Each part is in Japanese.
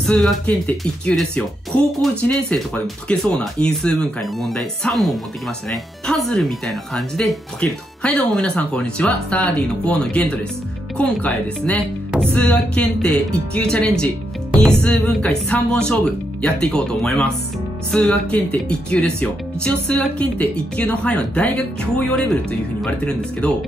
数学検定1級ですよ。高校1年生とかでも解けそうな因数分解の問題3問持ってきましたね。パズルみたいな感じで解けると。はいどうも皆さんこんにちは。スターディーの河野玄斗です。今回ですね、数学検定1級チャレンジ、因数分解3本勝負、やっていこうと思います。数学検定1級ですよ。一応数学検定1級の範囲は大学教養レベルという風に言われてるんですけど、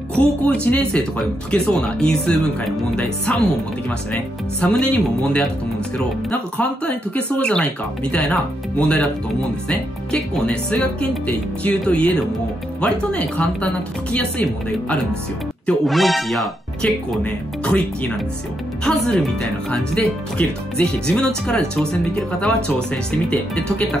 高校1年生とかでも解けそうな因数分解の問題3問持ってきましたね。サムネにも問題あったと思うんですけど、なんか簡単に解けそうじゃないか、みたいな問題だったと思うんですね。結構ね、数学検定1級といえども、割とね、簡単な解きやすい問題があるんですよ。って思いきや、結構ね、トリッキーなんですよ。パズルみたいな感じで解けると。ぜひ自分の力で挑戦できる方は挑戦してみて、で、解けた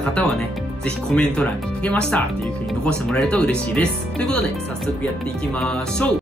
方はね、ぜひコメント欄に解けましたっていう風に残してもらえると嬉しいです。ということで、早速やっていきましょう。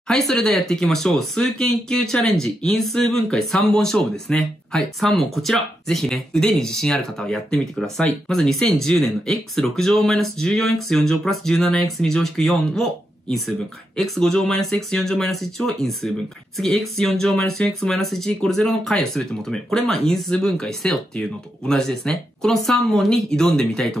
はい、それではやっていきましょう。数研究チャレンジ、因数分解3本勝負ですね。はい、3問こちら。ぜひね、腕に自信ある方はやってみてください。まず2010年の x6 乗マイナス -14x4 乗プラス 17x2 乗引く4を因数分解。x5 乗 -x4 乗 -1 を因数分解。次、x4 乗 -4x-1 イコール0の解をすべて求める。これまあ因数分解せよっていうのと同じですね。この3問に挑んでみたいと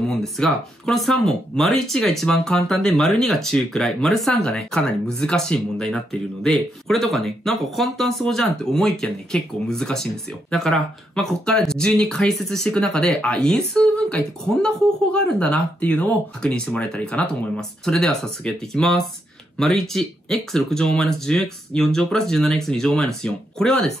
思うんですが、この3問、丸1が一番簡単で、丸2が中くらい、丸3がね、かなり難しい問題になっているので、これとかね、なんか簡単そうじゃんって思いきやね、結構難しいんですよ。だから、まあこっから順に解説していく中で、あ、因数分解ってこんな方法があるんだなっていうのを確認してもらえたらいいかなと思います。それでは早速やっていきます。丸1、x6 乗 -10x4 乗プラス 17x2 乗マイナス -4。これはです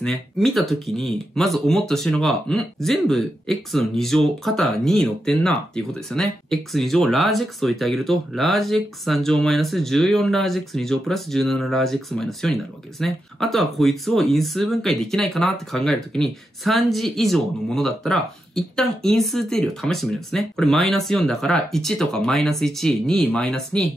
ね、見たときに、まず思ってほしいのが、ん？全部 x の2乗、肩2乗ってんなっていうことですよね。x2 乗、ラージ x を置いてあげると、ラージ x3 乗マイナス -14 ラージ x2 乗プラス17ラージ x マイナス4になるわけですね。あとはこいつを因数分解できないかなって考えるときに、3次以上のものだったら、一旦因数定理を試してみるんですね。これマイナス4だから、1とかマイナス1、2、マイナス2、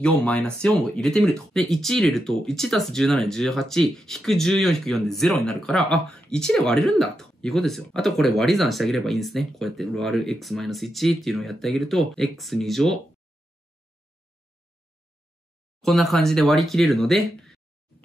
4、マイナス4を入れてみると。で、1入れると、1たす17で18、引く14引く4で0になるから、あ、1で割れるんだと。いうことですよ。あとこれ割り算してあげればいいんですね。こうやって割る x-1 っていうのをやってあげると、x2 乗。こんな感じで割り切れるので、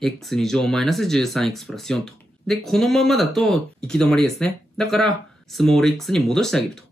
x2 乗 -13x プラス4と。で、このままだと行き止まりですね。だから、スモール x に戻してあげると。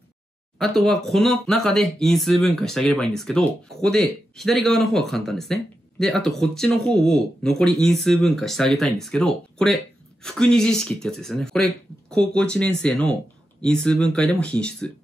あとは、この中で因数分解してあげればいいんですけど、ここで左側の方は簡単ですね。で、あとこっちの方を残り因数分解してあげたいんですけど、これ、複二次式ってやつですよね。これ、高校1年生の因数分解でも品質。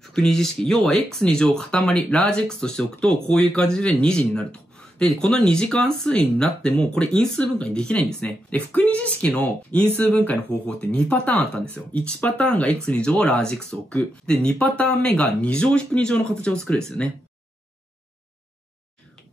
複二次式。要は x2 乗を塊、ラージ x としておくと、こういう感じで2次になると。で、この二次関数になっても、これ因数分解にできないんですね。で、複二次式の因数分解の方法って2パターンあったんですよ。1パターンが x2 乗をラージ x を置く。で、2パターン目が2乗引く2乗の形を作るですよね。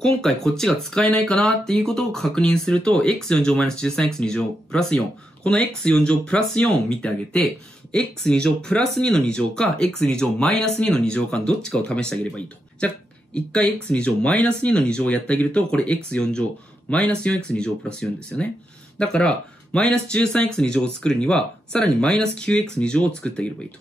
今回こっちが使えないかなっていうことを確認すると、x4 乗 -13x2 乗プラス4。この x4 乗プラス4を見てあげて、x2 乗プラス2の2乗か、x2 乗マイナス2の2乗か、どっちかを試してあげればいいと。じゃあ、1回 x2 乗マイナス2の2乗をやってあげると、これ x4 乗マイナス 4x2 乗プラス4ですよね。だから、マイナス 13x2 乗を作るには、さらにマイナス 9x2 乗を作ってあげればいいと。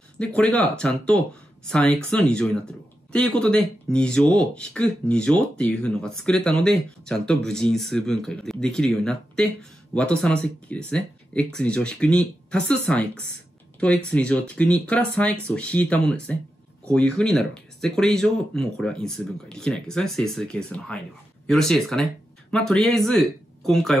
で、これがちゃんと 3x の2乗になってる。っていうことで、2乗引く2乗っていう風のが作れたので、ちゃんと無事因数分解ができるようになって、ワト差の積積ですね。x2 乗引く2足す 3x と x2 乗引く2から 3x を引いたものですね。こういう風になるわけです。で、これ以上、もうこれは因数分解できないわけですね。整数係数の範囲では。よろしいですかね。まあ、とりあえず、今回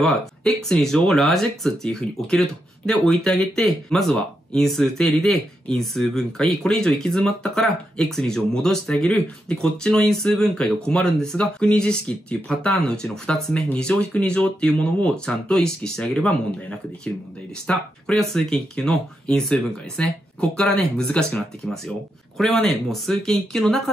は、x2 乗をラージ x っていう風に置けると。で、置いてあげて、まずは、因数定理で因数分解、これ以上行き詰まったから x2 乗戻してあげる。で、こっちの因数分解が困るんですが、複二次式っていうパターンのうちの二つ目、2乗引く2乗っていうものをちゃんと意識してあげれば問題なくできる問題でした。これが数研究の因数分解ですね。こっからね、難しくなってきますよ。これはね、もう数研1級の中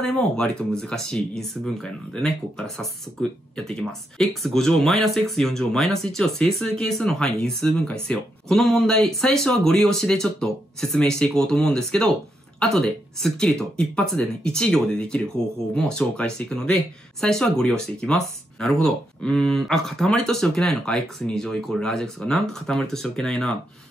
でも割と難しい因数分解なのでね、こっから早速やっていきます。x5 乗マイナス x4 乗マイナス1を整数係数の範囲に因数分解せよ。この問題、最初はご利用しでちょっと説明していこうと思うんですけど、後で、すっきりと一発でね、一行でできる方法も紹介していくので、最初はご利用していきます。なるほど。うーん、あ、塊として置けないのか ?x2 乗イコールラージ x がなんか塊として置けないな。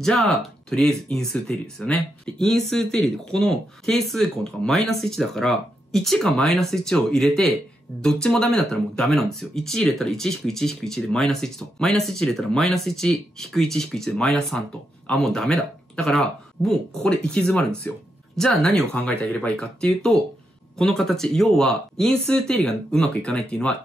じゃあ、とりあえず因数定理ですよね。で因数定理でここの定数項とかマイナス1だから、1かマイナス1を入れて、どっちもダメだったらもうダメなんですよ。1入れたら1引く1引く1でマイナス1と。マイナス1入れたらマイナス1引く1引く1でマイナス3と。あ、もうダメだ。だから、もうここで行き詰まるんですよ。じゃあ何を考えてあげればいいかっていうと、この形、要は、因数定理がうまくいかないっていうのは、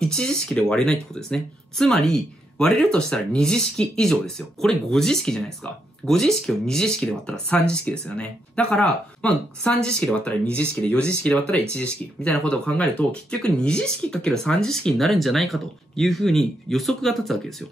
一次式で割れないってことですね。つまり、割れるとしたら二次式以上ですよ。これ五次式じゃないですか。5次式を2次式で割ったら3次式ですよね。だから、まあ、3次式で割ったら2次式で、4次式で割ったら1次式、みたいなことを考えると、結局2次式かける3次式になるんじゃないかというふうに予測が立つわけですよ。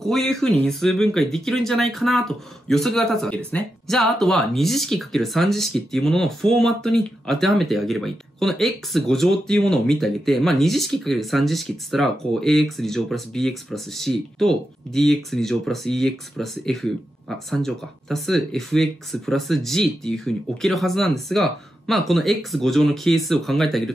こういう風に因数分解できるんじゃないかなと予測が立つわけですね。じゃあ、あとは二次式かける三次式っていうもののフォーマットに当てはめてあげればいい。この x5 乗っていうものを見てあげて、まあ、二次式かける三次式って言ったら、こう ax2 乗プラス bx プラス c と dx2 乗プラス ex プラス f あ、3乗か。足す fx プラス g っていう風に置けるはずなんですが、まあこの x5 乗の係数を考えてあげる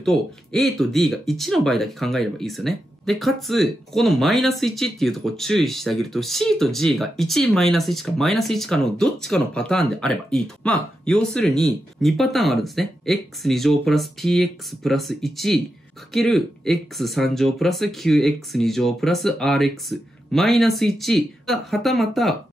と、a と d が1の場合だけ考えればいいですよね。で、かつ、ここのマイナス1っていうとこ注意してあげると、C と G が1マイナス1かマイナス1かのどっちかのパターンであればいいと。まあ、要するに、2パターンあるんですね。x2 乗プラス px プラス1かける x3 乗プラス 9x2 乗プラス rx マイナス1がはたまた、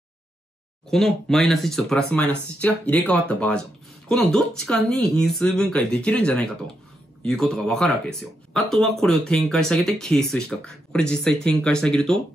このマイナス1とプラスマイナス1が入れ替わったバージョン。このどっちかに因数分解できるんじゃないかと。いうことがわかるわけですよ。あとはこれを展開してあげて係数比較。これ実際展開してあげると、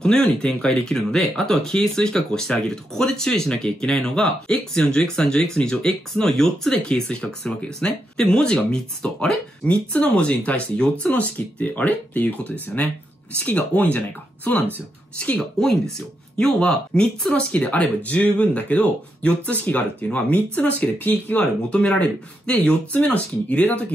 このように展開できるので、あとは係数比較をしてあげると。ここで注意しなきゃいけないのが、x4 乗、x3 乗、x2 乗、x の4つで係数比較するわけですね。で、文字が3つと、あれ ?3 つの文字に対して4つの式って、あれ？っていうことですよね。式が多いんじゃないか。そうなんですよ。式が多いんですよ。要は、3つの式であれば十分だけど、4つ式があるっていうのは、3つの式で PQR を求められる。で、4つ目の式に入れた時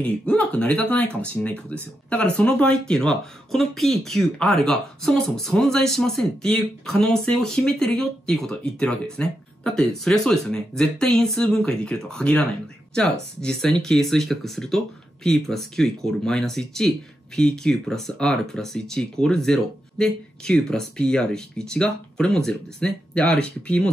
にうまく成り立たないかもしれないってことですよ。だからその場合っていうのは、この PQR がそもそも存在しませんっていう可能性を秘めてるよっていうことを言ってるわけですね。だって、そりゃそうですよね。絶対因数分解できるとは限らないので。じゃあ、実際に係数比較すると、p プラス q イコールマイナス1、pq プラス r プラス1イコール0。で、q プラス pr-1 が、これも0ですね。で、r-p も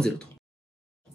0と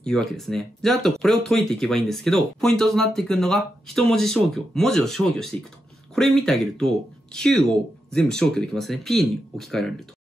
いうわけですね。じゃあ、あとこれを解いていけばいいんですけど、ポイントとなってくるのが、一文字消去、文字を消去していくと。これ見てあげると、q を全部消去できますね。p に置き換えられると。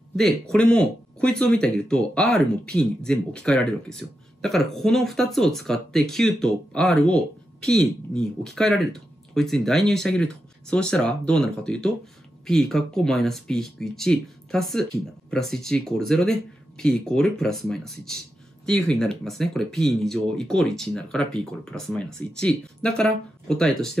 で、これも、こいつを見てあげると、r も p に全部置き換えられるわけですよ。だから、この二つを使って、q と r を p に置き換えられると。こいつに代入してあげると。そうしたら、どうなるかというと、p カッコマイナス p 引く1足す p なの。プラス1イコール0で p イコールプラスマイナス1。っていう風になりますね。これ p2 乗イコール1になるから p イコールプラスマイナス1。だから答えとして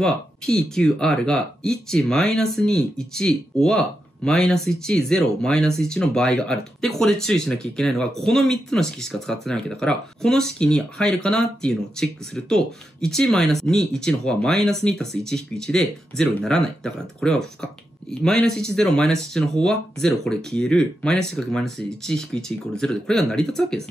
は pqr が1マイナス2、1はマイナス1、0、マイナス1の場合があると。で、ここで注意しなきゃいけないのが、この3つの式しか使ってないわけだから、この式に入るかなっていうのをチェックすると、1マイナス2、1の方はマイナス2足す1引く1で0にならない。だから、これは不可。マイナス1、0、マイナス1の方は0、これ消える。マイナス1かマイナス1、引く1イコール0で、これが成り立つわけです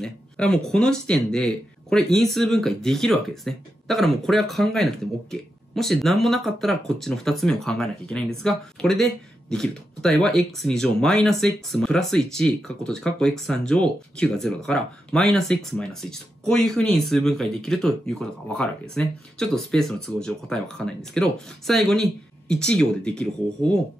ね。だからもうこの時点で、これ因数分解できるわけですね。だからもうこれは考えなくても OK。もし何もなかったらこっちの2つ目を考えなきゃいけないんですが、これでできると。答えは x2 乗マイナス x プラス1、カッコ閉じ、カッコ x3 乗、9が0だから、マイナス x マイナス1と。こういう風に因数分解できるということがわかるわけですね。ちょっとスペースの都合上答えは書かないんですけど、最後に1行でできる方法を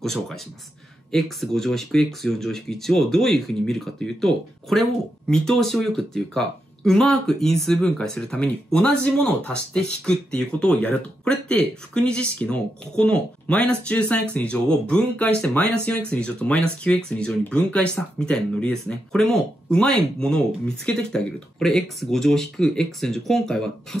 ご紹介します。x5 乗引く x4 乗引く1をどういうふうに見るかというと、これを見通しを良くっていうか、うまく因数分解するために同じものを足して引くっていうことをやると。これって複二次式のここのマイナス 13x2 乗を分解してマイナス 4x2 乗とマイナス 9x2 乗に分解したみたいなノリですね。これもうまいものを見つけてきてあげると。これ x5 乗引く x4 乗。今回は足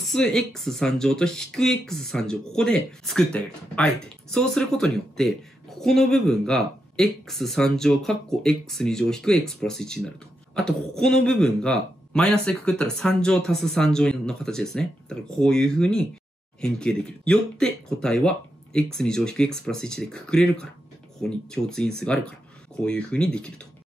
す x3 乗と引く x3 乗。ここで作ってあげると。あえて。そうすることによって、ここの部分が x3 乗、括弧 x2 乗引く x プラス1になると。あと、ここの部分がマイナスでくくったら3乗足す3乗の形ですね。だからこういう風に変形できる。よって答えは x2 乗引く x プラス1でくくれるから、ここに共通因数があるから、こういう風にできると。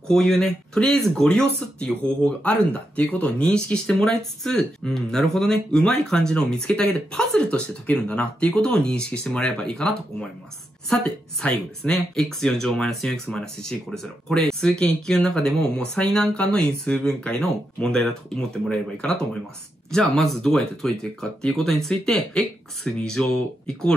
こういうね、とりあえずゴリ押すっていう方法があるんだっていうことを認識してもらいつつ、うん、なるほどね、うまい感じのを見つけてあげてパズルとして解けるんだなっていうことを認識してもらえばいいかなと思います。さて、最後ですね。x4 乗 -4x 1イコール0。これ、数件1級の中でももう最難関の因数分解の問題だと思ってもらえればいいかなと思います。じゃあ、まずどうやって解いていくかっていうことについて、x2 乗イコー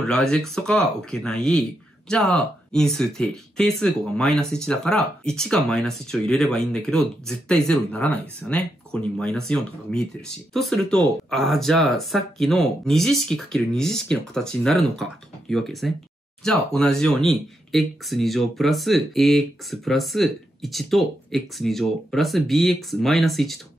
ルラージ x とかは置けない。じゃあ、因数定理。定数項がマイナス1だから、1かマイナス1を入れればいいんだけど、絶対0にならないですよね。ここにマイナス4とかが見えてるし。とすると、ああ、じゃあ、さっきの二次式かける二次式の形になるのか、というわけですね。じゃあ、同じように、x2 乗プラス ax プラス1と x2 乗プラス bx マイナス1と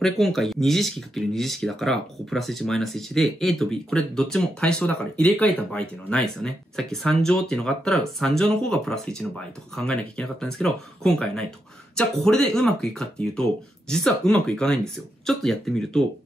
これ今回二次式かける二次式だから、ここプラス1マイナス1で、A と B、これどっちも対象だから入れ替えた場合っていうのはないですよね。さっき3乗っていうのがあったら、3乗の方がプラス1の場合とか考えなきゃいけなかったんですけど、今回はないと。じゃあこれでうまくいくかっていうと、実はうまくいかないんですよ。ちょっとやってみると、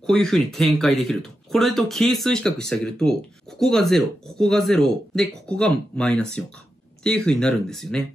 こういう風に展開できると。これと係数比較してあげると、ここが0、ここが0、で、ここがマイナス4か。っていう風になるんですよね。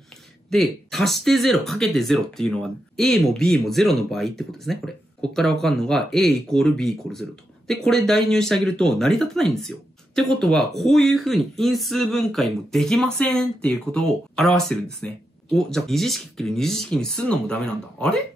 で、足して0、かけて0っていうのは、A も B も0の場合ってことですね、これ。こっからわかるのが、A イコール B イコール0と。で、これ代入してあげると成り立たないんですよ。ってことは、こういう風に因数分解もできませんっていうことを表してるんですね。お、じゃあ二次式かける二次式にすんのもダメなんだ。あれ？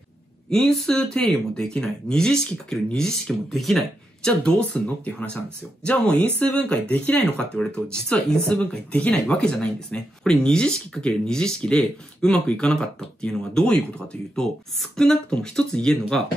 因数定理もできない。二次式かける二次式もできない。じゃあどうすんのっていう話なんですよ。じゃあもう因数分解できないのかって言われると、実は因数分解できないわけじゃないんですね。これ二次式かける二次式でうまくいかなかったっていうのはどういうことかというと、少なくとも一つ言えるのが、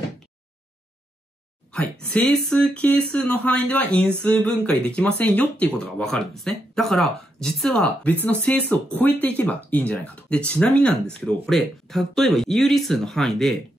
はい。整数係数の範囲では因数分解できませんよっていうことがわかるんですね。だから、実は別の整数を超えていけばいいんじゃないかと。で、ちなみになんですけど、これ、例えば有理数の範囲で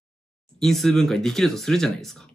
因数分解できるとするじゃないですか。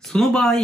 その場合、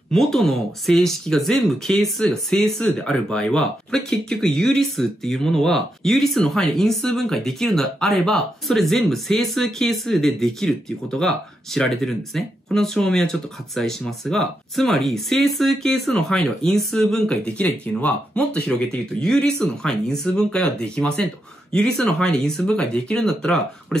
元の正式が全部係数が整数である場合は、これ結局有理数っていうものは、有理数の範囲で因数分解できるのであれば、それ全部整数係数でできるっていうことが知られてるんですね。この証明はちょっと割愛しますが、つまり整数係数の範囲では因数分解できないっていうのは、もっと広げて言うと有理数の範囲で因数分解はできませんと。有理数の範囲で因数分解できるんだったら、これ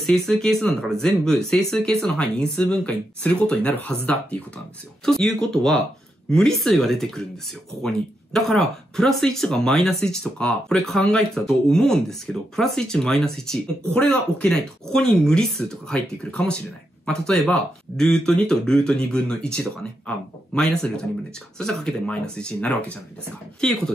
整数係数なんだから全部整数係数の範囲に因数分解することになるはずだっていうことなんですよ。ということは、無理数が出てくるんですよ、ここに。だから、プラス1とかマイナス1とか、これ考えてたと思うんですけど、プラス1、マイナス1、これが置けないと。ここに無理数とか入ってくるかもしれない。まあ、例えば、ルート2とルート2分の1とかね。あ、マイナスルート2分の1か。そしたらかけてマイナス1になるわけじゃないですか。っていうこと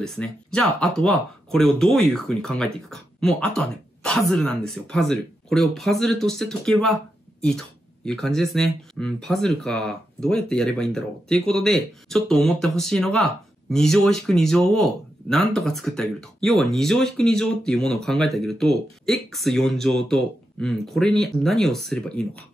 ですね。じゃあ、あとは、これをどういう風に考えていくか。もう、あとはね、パズルなんですよ、パズル。これをパズルとして解けばいいと。いう感じですね。うん、パズルか。どうやってやればいいんだろうっていうことで、ちょっと思ってほしいのが、2乗引く2乗をなんとか作ってあげると。要は2乗引く2乗っていうものを考えてあげると、x4 乗と、うん、これに何をすればいいのか。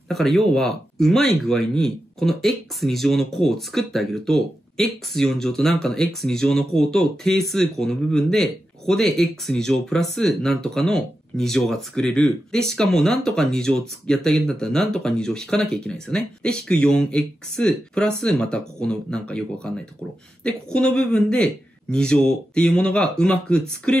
だから要は、うまい具合に、この x2 乗の項を作ってあげると、x4 乗となんかの x2 乗の項と定数項の部分で、ここで x2 乗プラスなんとかの2乗が作れる。で、しかもなんとか2乗やってあげるんだったらなんとか2乗引かなきゃいけないんですよね。で、引く 4x プラスまたここのなんかよくわかんないところ。で、ここの部分で2乗っていうものがうまく作れ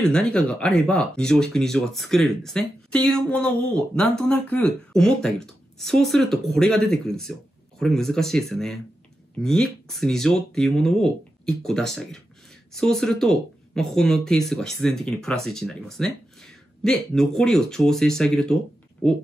る何かがあれば、2乗引く2乗が作れるんですね。っていうものをなんとなく思ってあげると。そうするとこれが出てくるんですよ。これ難しいですよね。2x2 乗っていうものを1個出してあげる。そうすると、まあ、ここの定数が必然的にプラス1になりますね。で、残りを調整してあげると、お、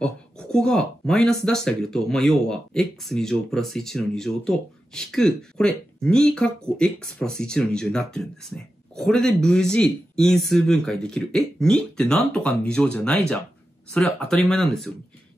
あ、ここがマイナス出してあげると、まあ、要は、x2 乗プラス1の2乗と、引く、これ、2カッコ x プラス1の2乗になってるんですね。これで無事、因数分解できる。え ?2 って何とかの2乗じゃないじゃん。それは当たり前なんですよ。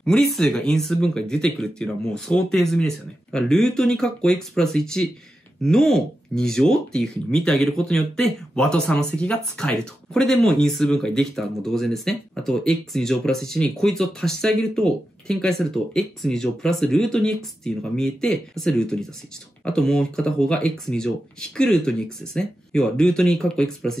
無理数が因数分解出てくるっていうのはもう想定済みですよね。ルート2カッコ x プラス1の2乗っていう風に見てあげることによって、和と差の積が使えると。これでもう因数分解できたもう同然ですね。あと、x2 乗プラス1にこいつを足してあげると、展開すると、x2 乗プラスルート 2x っていうのが見えて、そしてルート2足す1と。あともう片方が x2 乗引くルート 2x ですね。要は、ルート2カッコ x プラス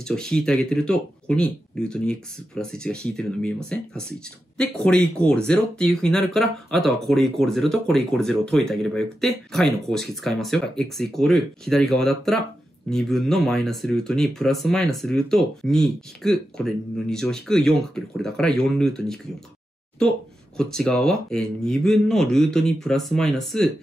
1を引いてあげてると、ここにルート 2x プラス1が引いてるの見えません？足す1と。で、これイコール0っていう風になるから、あとはこれイコール0とこれイコール0を解いてあげればよくて、解の公式使いますよ。x イコール左側だったら、2分のマイナスルート2プラスマイナスルート2引く、これの2乗引く4かけるこれだから4ルート2引く4か。と、こっち側は、え、2分のルート2プラスマイナス、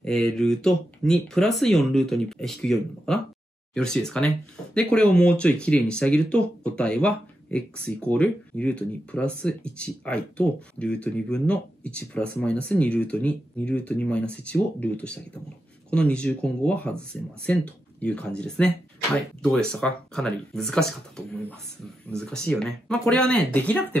え、ルート2プラス4ルート2引く4なのかなよろしいですかね。で、これをもうちょい綺麗にしてあげると、答えは、x イコール2ルート2プラス 1i と、ルート2分の1プラスマイナス2ルート2、2ルート2マイナス1をルートしてあげたもの。この二重混合は外せませんという感じですね。はい。どうでしたか？かなり難しかったと思います。うん、難しいよね。まあこれはね、できなくて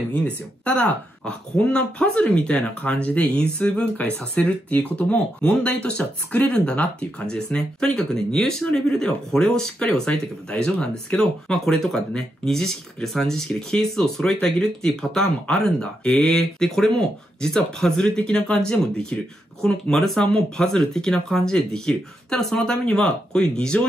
もいいんですよ。ただ、あ、こんなパズルみたいな感じで因数分解させるっていうことも問題としては作れるんだなっていう感じですね。とにかくね、入試のレベルではこれをしっかり押さえておけば大丈夫なんですけど、まあこれとかでね、二次式かける三次式で係数を揃えてあげるっていうパターンもあるんだ。へえ。で、これも実はパズル的な感じでもできる。この丸3もパズル的な感じでできる。ただそのためには、こういう2乗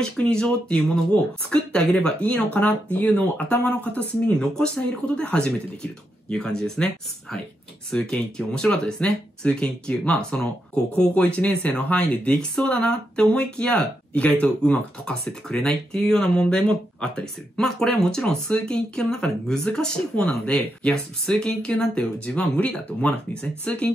引く2乗っていうものを作ってあげればいいのかなっていうのを頭の片隅に残してあげることで初めてできるという感じですね。はい。数研究面白かったですね。数研究。まあその、こう高校1年生の範囲でできそうだなって思いきや、意外とうまく解かせてくれないっていうような問題もあったりする。まあこれはもちろん数研究の中で難しい方なので、いや、数研究なんて自分は無理だと思わなくていいんですね。数研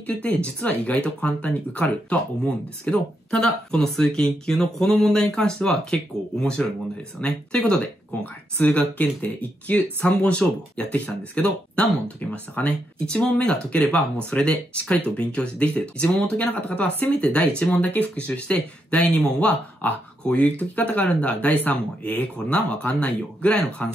究って実は意外と簡単に受かるとは思うんですけど、ただ、この数研究のこの問題に関しては結構面白い問題ですよね。ということで、今回、数学検定1級3本勝負をやってきたんですけど、何問解けましたかね ?1 問目が解ければ、もうそれでしっかりと勉強してできてると。1問も解けなかった方は、せめて第1問だけ復習して、第2問は、あ、こういう解き方があるんだ。第3問、ええー、こんなんわかんないよ。ぐらいの感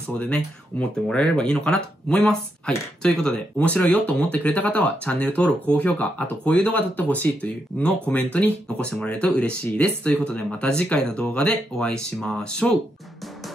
想でね、思ってもらえればいいのかなと思います。はい。ということで、面白いよと思ってくれた方は、チャンネル登録、高評価、あとこういう動画撮ってほしいというのをコメントに残してもらえると嬉しいです。ということで、また次回の動画でお会いしましょう。